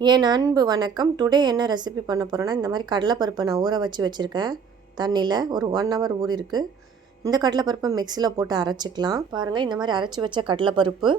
என் அன்பு வணக்கம். டுடே என்ன ரெசிபி பண்ண போகிறேன்னா இந்த மாதிரி கடலைப்பருப்பை நான் ஊற வச்சு வச்சுருக்கேன். தண்ணியில் ஒரு ஒன் ஹவர் ஊறி இருக்குது இந்த கடலைப்பருப்பை மிக்சியில் போட்டு அரைச்சிக்கலாம். பாருங்கள் இந்த மாதிரி அரைச்சி வச்ச கடலைப்பருப்பு.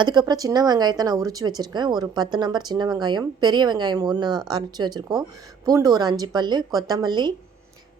அதுக்கப்புறம் சின்ன வெங்காயத்தை நான் உரிச்சு வச்சுருக்கேன். ஒரு பத்து நம்பர் சின்ன வெங்காயம் பெரிய வெங்காயம் ஒன்று அரைச்சி வச்சுருக்கோம். பூண்டு ஒரு அஞ்சு பல் கொத்தமல்லி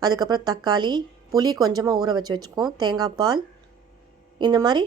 அதுக்கப்புறம் தக்காளி புளி கொஞ்சமாக ஊற வச்சு வச்சுருக்கோம். தேங்காய் பால். இந்த மாதிரி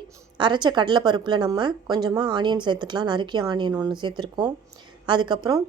அரைச்ச கடலைப்பருப்பில் நம்ம கொஞ்சமாக ஆனியன் சேர்த்துக்கலாம். நறுக்கி ஆனியன் ஒன்று சேர்த்துருக்கோம். அதுக்கப்புறம்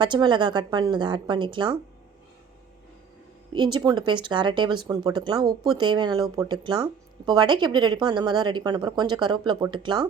பச்சை மிளகாய் கட் பண்ணதை ஆட் பண்ணிக்கலாம். இஞ்சி பூண்டு பேஸ்ட்டுக்கு அரை டேபிள் ஸ்பூன் போட்டுக்கலாம். உப்பு தேவையான அளவு போட்டுக்கலாம். இப்போ வடைக்கு எப்படி ரெடிப்போ அந்த மாதிரி தான் ரெடி பண்ண போகிறோம் கொஞ்சம் கருவேப்பிலை போட்டுக்கலாம்.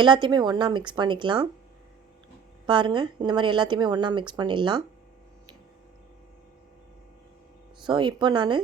எல்லாத்தையுமே ஒன்றா மிக்ஸ் பண்ணிக்கலாம். பாருங்கள் இந்த மாதிரி எல்லாத்தையுமே ஒன்றா மிக்ஸ் பண்ணிடலாம். ஸோ இப்போ நான்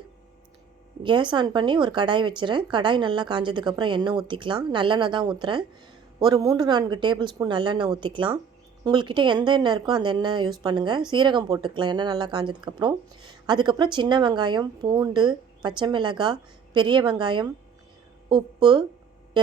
கேஸ் ஆன் பண்ணி ஒரு கடாய் வச்சுறேன். கடாய் நல்லா காஞ்சதுக்கப்புறம் எண்ணெய் ஊற்றிக்கலாம் நல்லெண்ணெய் தான் ஊற்றுறேன் ஒரு மூன்று நான்கு டேபிள் ஸ்பூன் நல்லெண்ணெய் ஊற்றிக்கலாம் உங்கள்கிட்ட எந்த எண்ணெய் இருக்கோ அந்த எண்ணெய் யூஸ் பண்ணுங்கள் சீரகம் போட்டுக்கலாம். எண்ணெய் நல்லா காஞ்சதுக்கப்புறம். அதுக்கப்புறம் சின்ன வெங்காயம் பூண்டு பச்சை மிளகாய் பெரிய வெங்காயம் உப்பு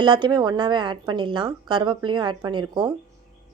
எல்லாத்தையுமே ஒன்றாவே ஆட் பண்ணிடலாம். கருவேப்பிலையும் ஆட் பண்ணியிருக்கோம்.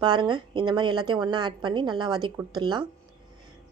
பாருங்கள் இந்த மாதிரி எல்லாத்தையும் ஒன்றா ஆட் பண்ணி நல்லா வதக்கி கொடுத்துடலாம்.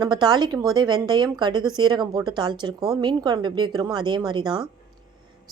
நம்ம தாளிக்கும் போதே வெந்தயம் கடுகு சீரகம் போட்டு தாளிச்சிருக்கோம். மீன் குழம்பு எப்படி வைக்கிறோமோ அதே மாதிரி தான்.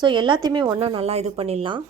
ஸோ எல்லாத்தையுமே ஒன்றா நல்லா இது பண்ணிடலாம்.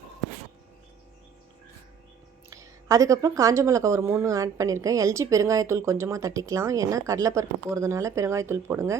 அதுக்கப்புறம் காஞ்ச மிளகா ஒரு மூணு ஆட் பண்ணியிருக்கேன். எல்ஜி பெருங்காயத்தூள் கொஞ்சமாக தட்டிக்கலாம். ஏன்னா கடலைப்பருப்பு போகிறதுனால பெருங்காயத்தூள் போடுங்க.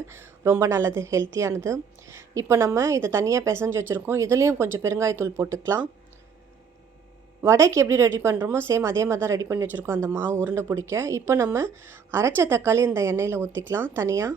ரொம்ப நல்லது ஹெல்த்தியானது இப்போ நம்ம இதை தனியாக பிசைஞ்சு வச்சுருக்கோம். இதுலேயும் கொஞ்சம் பெருங்காயத்தூள் போட்டுக்கலாம். வடைக்கு எப்படி ரெடி பண்ணுறோமோ சேம் அதே மாதிரி தான் ரெடி பண்ணி வச்சுருக்கோம். அந்த மாவு உருண்டை பிடிக்க. இப்போ நம்ம அரைச்ச தக்காளி இந்த எண்ணெயில் ஊற்றிக்கலாம் தனியாக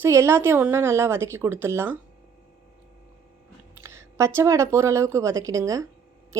ஸோ எல்லாத்தையும் ஒன்றா நல்லா வதக்கி கொடுத்துடலாம். பச்சை வாடை போகிற அளவுக்கு வதக்கிடுங்க.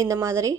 இந்த மாதிரி.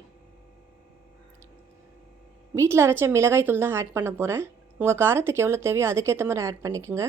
வீட்டில் அரைச்ச மிளகாய் தூள் தான் ஆட் பண்ண போகிறேன் உங்கள் காரத்துக்கு எவ்வளோ தேவையோ அதுக்கேற்ற மாதிரி ஆட் பண்ணிக்கோங்க.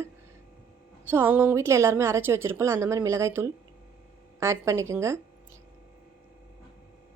ஸோ அவங்கவுங்க வீட்டில் எல்லாருமே அரைச்சி வச்சுருப்போம் அந்த மாதிரி மிளகாய் தூள் ஆட் பண்ணிக்கோங்க.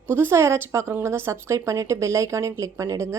புதுசாக யாராச்சும் பார்க்குறவங்களும் தான் சப்ஸ்கிரைப் பண்ணிவிட்டு பெல் ஐக்கானையும் கிளிக் பண்ணிவிடுங்க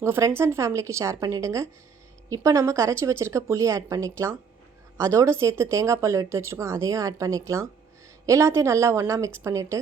உங்கள் ஃப்ரெண்ட்ஸ் அண்ட் ஃபேமிலிக்கு ஷேர் பண்ணிவிடுங்க இப்போ நம்ம கரைச்சி வச்சுருக்க புளி ஆட் பண்ணிக்கலாம். அதோடு சேர்த்து தேங்காய் பால் எடுத்து வச்சுருக்கோம் அதையும் ஆட் பண்ணிக்கலாம். எல்லாத்தையும் நல்லா ஒன்றா மிக்ஸ் பண்ணிவிட்டு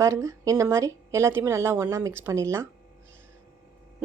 பாருங்கள் இந்த மாதிரி எல்லாத்தையுமே நல்லா ஒன்றா மிக்ஸ் பண்ணிடலாம்.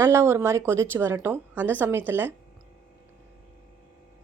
நல்லா ஒரு மாதிரி கொதித்து வரட்டும். அந்த சமயத்தில்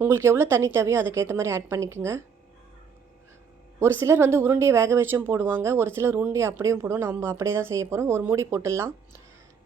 உங்களுக்கு எவ்வளோ தண்ணி தேவையோ அதுக்கேற்ற மாதிரி ஆட் பண்ணிக்கோங்க. ஒரு சிலர் வந்து உருண்டையை வேக வச்சும் போடுவாங்க. ஒரு சிலர் உருண்டையை அப்படியும் போடுவோம். நம்ம அப்படியே தான் செய்ய போகிறோம் ஒரு மூடி போட்டுடலாம்.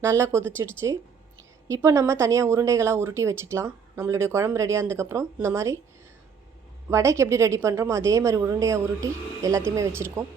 நல்லா கொதிச்சிடுச்சு. இப்போ நம்ம தனியாக உருண்டைகளாக உருட்டி வச்சுக்கலாம். நம்மளுடைய குழம்பு ரெடியாக இருந்ததுக்கப்புறம் இந்த மாதிரி வடைக்கு எப்படி ரெடி பண்ணுறோமோ அதே மாதிரி உருண்டையாக உருட்டி எல்லாத்தையுமே வச்சுருக்கோம்.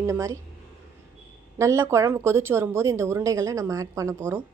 இந்த மாதிரி நல்லா குழம்பு கொதிச்சு வரும்போது இந்த உருண்டைகளை நம்ம ஆட் பண்ண போகிறோம்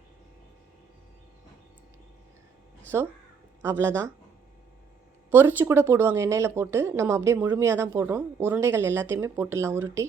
ஸோ அவ்வளோதான் பொறிச்சு கூட போடுவாங்க எண்ணெயில் போட்டு. நம்ம அப்படியே முழுமையாக தான் போடுறோம். உருண்டைகள் எல்லாத்தையுமே போட்டுடலாம் உருட்டி.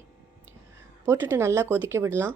போட்டுட்டு நல்லா கொதிக்க விடலாம்.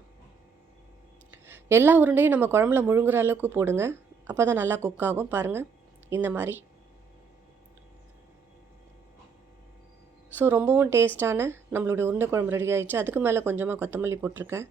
எல்லா உருண்டையும் நம்ம குழம்புல முழுங்குற அளவுக்கு போடுங்க. அப்போ தான் நல்லா குக் ஆகும். பாருங்கள் இந்த மாதிரி. ஸோ ரொம்பவும் டேஸ்ட்டான நம்மளுடைய உருண்டை குழம்பு ரெடி ஆகிடுச்சு அதுக்கு மேலே கொஞ்சமாக கொத்தமல்லி போட்டிருக்கேன்.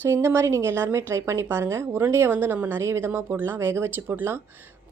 ஸோ இந்த மாதிரி நீங்கள் எல்லாருமே ட்ரை பண்ணி பாருங்கள் உருண்டையை வந்து நம்ம நிறைய விதமாக போடலாம். வேக வச்சு போடலாம்.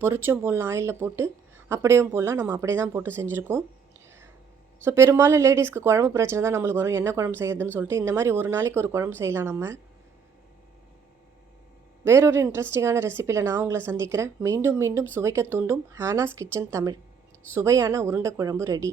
பொரிச்சும் போடலாம். ஆயிலில் போட்டு அப்படியும் போடலாம். நம்ம அப்படியே தான் போட்டு செஞ்சுருக்கோம். ஸோ பெரும்பாலும் லேடிஸ்க்கு குழம்பு பிரச்சனை தான் நம்மளுக்கு வரும். என்ன குழம்பு செய்யறதுன்னு சொல்லிட்டு இந்த மாதிரி ஒரு நாளைக்கு ஒரு குழம்பு செய்யலாம் நம்ம. வேறொரு இன்ட்ரெஸ்டிங்கான ரெசிப்பியில் நான் உங்களை சந்திக்கிறேன். மீண்டும் மீண்டும் சுவைக்க தூண்டும் ஹானாஸ் கிச்சன் தமிழ். சுவையான உருண்டை குழம்பு ready